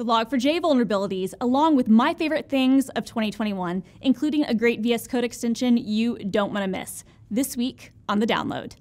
the Log4j vulnerabilities, along with my favorite things of 2021, including a great VS Code extension you don't want to miss. This week on The Download.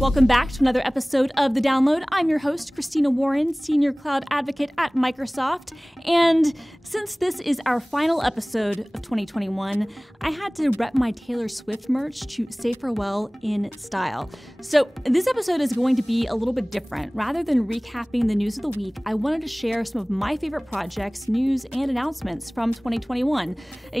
Welcome back to another episode of The Download. I'm your host, Christina Warren, Senior Cloud Advocate at Microsoft. And since this is our final episode of 2021, I had to rep my Taylor Swift merch to say farewell in style. So this episode is going to be a little bit different. Rather than recapping the news of the week, I wanted to share some of my favorite projects, news, and announcements from 2021, a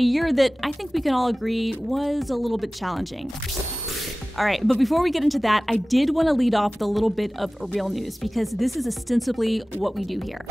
year that I think we can all agree was a little bit challenging. All right, but before we get into that, I did want to lead off with a little bit of real news because this is ostensibly what we do here.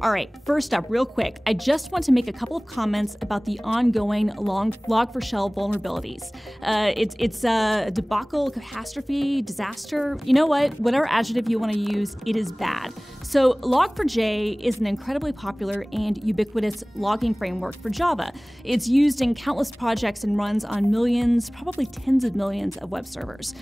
All right, first up, real quick, I just want to make a couple of comments about the ongoing long Log4Shell vulnerabilities. Uh, it's it's a debacle, catastrophe, disaster. You know what? Whatever adjective you want to use, it is bad. So Log4j is an incredibly popular and ubiquitous logging framework for Java. It's used in countless projects and runs on millions, probably tens of millions of web servers.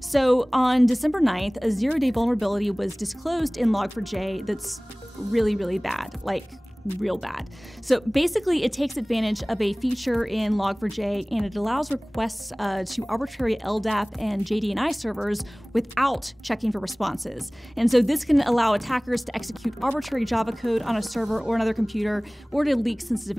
So on December 9th, a zero-day vulnerability was disclosed in Log4j that's really, really bad. Like real bad. So basically, it takes advantage of a feature in Log4j and it allows requests uh, to arbitrary LDAP and JDNI servers without checking for responses. And so this can allow attackers to execute arbitrary Java code on a server or another computer or to leak sensitive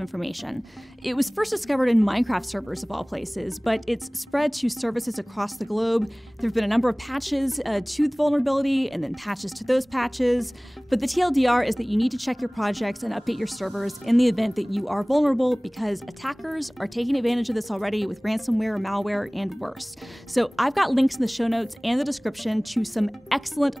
information. It was first discovered in Minecraft servers of all places, but it's spread to services across the globe. There have been a number of patches uh, to the vulnerability and then patches to those patches. But the TLDR is that you need to check your projects and update your servers in the event that you are vulnerable because attackers are taking advantage of this already with ransomware, malware, and worse. So I've got links in the show notes and the description to some excellent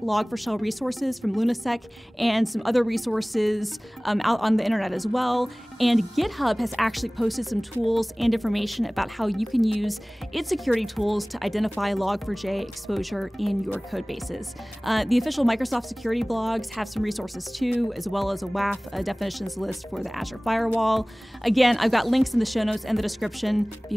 Log4Shell resources from Lunasec and some other resources um, out on the internet as well. And GitHub has actually posted some tools and information about how you can use its security tools to identify Log4j exposure in your code bases. Uh, the official Microsoft security blogs have some resources too, as well as a WAF a definitions list for the Azure Firewall. Again, I've got links in the show notes and the description. Be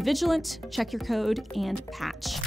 vigilant, check your code, and patch.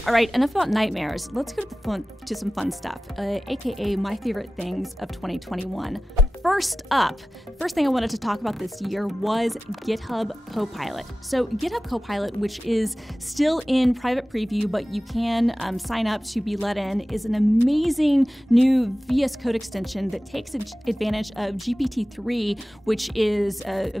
All right, enough about nightmares. Let's go to, fun, to some fun stuff, uh, aka my favorite things of 2021. First up, first thing I wanted to talk about this year was GitHub Copilot. So, GitHub Copilot, which is still in private preview, but you can um, sign up to be let in, is an amazing new VS Code extension that takes advantage of GPT 3, which is a, a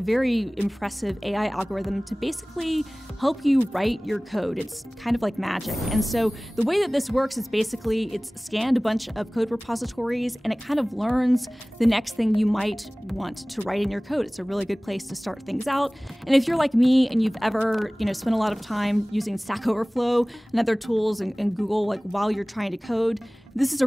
very impressive AI algorithm to basically help you write your code. It's kind of like magic. And so, the way that this works is basically it's scanned a bunch of code repositories and it kind of learns the next thing you might want to write in your code. It's a really good place to start things out. And if you're like me and you've ever, you know, spent a lot of time using Stack Overflow and other tools and, and Google, like while you're trying to code, this is a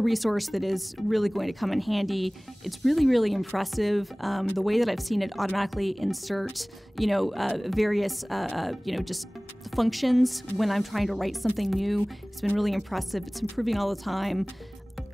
resource that is really going to come in handy. It's really, really impressive. Um, the way that I've seen it automatically insert, you know, uh, various, uh, uh, you know, just functions when I'm trying to write something new. It's been really impressive. It's improving all the time.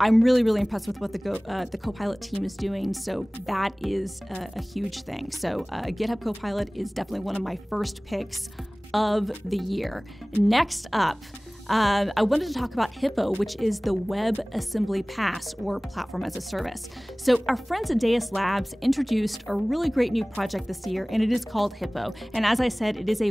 I'm really, really impressed with what the Go, uh, the Copilot team is doing. So that is a, a huge thing. So uh, GitHub Copilot is definitely one of my first picks of the year. Next up, uh, I wanted to talk about Hippo, which is the Web Assembly PaaS or Platform as a Service. So, our friends at Deis Labs introduced a really great new project this year, and it is called Hippo. And as I said, it is a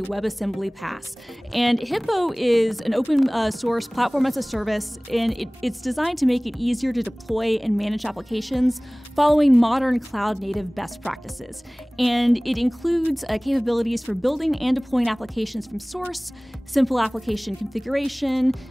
WebAssembly PaaS. And Hippo is an open uh, source platform as a service, and it, it's designed to make it easier to deploy and manage applications following modern cloud native best practices. And it includes uh, capabilities for building and deploying applications from source, simple application configuration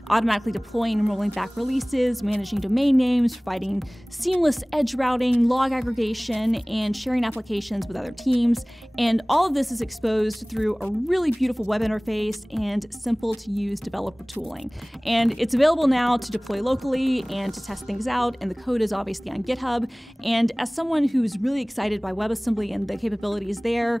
automatically deploying and rolling back releases, managing domain names, providing seamless edge routing, log aggregation, and sharing applications with other teams. And all of this is exposed through a really beautiful web interface and simple to use developer tooling. And it's available now to deploy locally and to test things out, and the code is obviously on GitHub. And as someone who's really excited by WebAssembly and the capabilities there,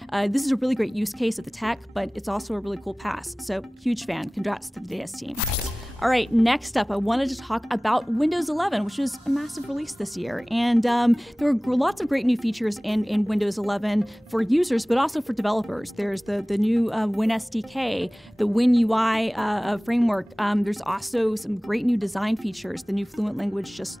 uh, this is a really great use case of the tech, but it's also a really cool PaaS. So huge fan. Congrats to the Deis team team. All right, next up, I wanted to talk about Windows 11, which was a massive release this year. And um, there were lots of great new features in, in Windows 11 for users, but also for developers. There's the, the new uh, Win SDK, the Win UI uh, uh, framework. Um, there's also some great new design features. The new Fluent language just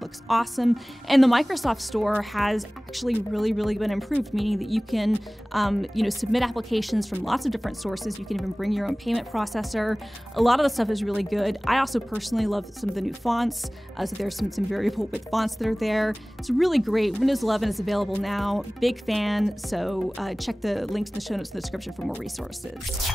looks awesome. And the Microsoft Store has actually really, really been improved, meaning that you can um, you know, submit applications from lots of different sources. You can even bring your own payment processor. A lot of the stuff is really good. I also personally love some of the new fonts. Uh, so there's some, some variable width fonts that are there. It's really great. Windows 11 is available now. Big fan. So uh, check the links in the show notes in the description for more resources.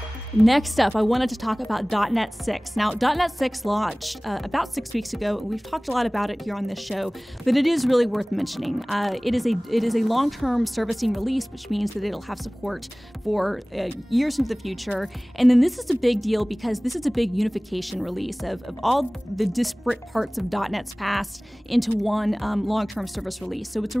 Next up, I wanted to talk about .NET 6. Now, .NET 6 launched uh, about six weeks ago, and we've talked a lot about it here on this show, but it is really worth mentioning. Uh, it is a it is a long-term servicing release, which means that it'll have support for uh, years into the future. And then this is a big deal because this is a big unification release of, of all the disparate parts of .NET's past into one um, long-term service release. So it's a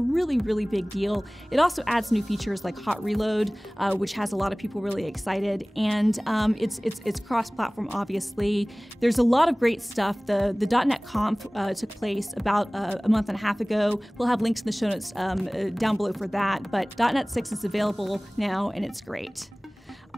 really, really big deal. It also adds new features like Hot Reload, uh, which has a lot of people really excited, and um, it's it's it's cross-platform. Obviously, there's a lot of great stuff. The the .NET Conf uh, took place about uh, a month and a half ago. We'll have links in the show notes um, uh, down below for that. But .NET 6 is available now, and it's great.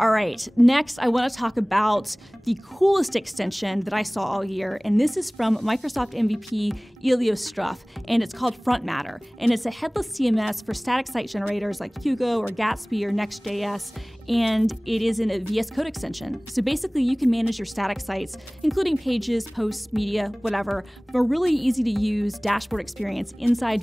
All right, next I want to talk about the coolest extension that I saw all year, and this is from Microsoft MVP Elio Struyf, and it's called Front Matter. And it's a headless CMS for static site generators like Hugo or Gatsby or Next.js, and it is in a VS Code extension. So basically, you can manage your static sites, including pages, posts, media, whatever, for a really easy to use dashboard experience inside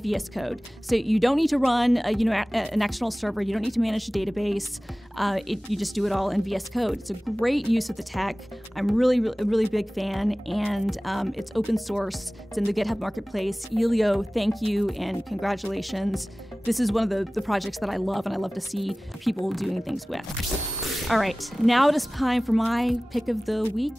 VS Code. So you don't need to run a, you know, an external server, you don't need to manage a database, uh, it, you just do it all in VS Code. It's a great use of the tech. I'm really, really, really big fan, and um, it's open source. It's in the GitHub Marketplace. Elio, thank you and congratulations. This is one of the, the projects that I love, and I love to see people doing things with. All right, now it is time for my pick of the week,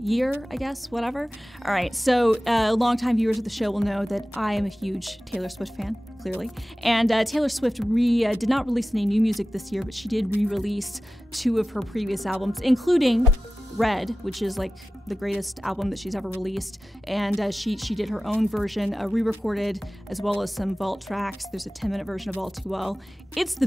year, I guess, whatever. All right, so uh, longtime viewers of the show will know that I am a huge Taylor Swift fan clearly. And uh, Taylor Swift re, uh, did not release any new music this year, but she did re release two of her previous albums, including Red, which is like the greatest album that she's ever released, and uh, she she did her own version, uh, re-recorded, as well as some vault tracks. There's a 10-minute version of All Too Well. It's the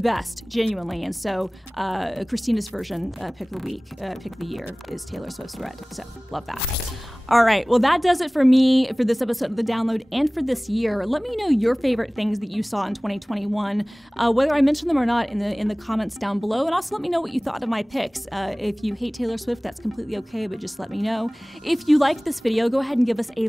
best, genuinely, and so uh, Christina's version, uh, pick of the week, uh, pick the year, is Taylor Swift's Red. So love that. All right, well that does it for me for this episode of the download and for this year. Let me know your favorite things that you saw in 2021, uh, whether I mentioned them or not in the in the comments down below, and also let me know what you thought of my picks. if you hate Taylor Swift, that's completely okay, but just let me know. If you liked this video, go ahead and give us a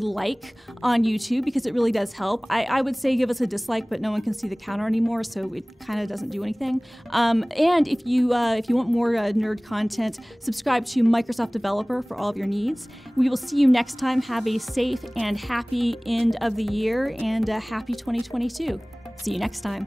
like on YouTube because it really does help. I, I would say give us a dislike, but no one can see the counter anymore, so it kind of doesn't do anything. Um, and if you uh, if you want more uh, nerd content, subscribe to Microsoft Developer for all of your needs. We will see you next time. Have a safe and happy end of the year and a happy 2022. See you next time.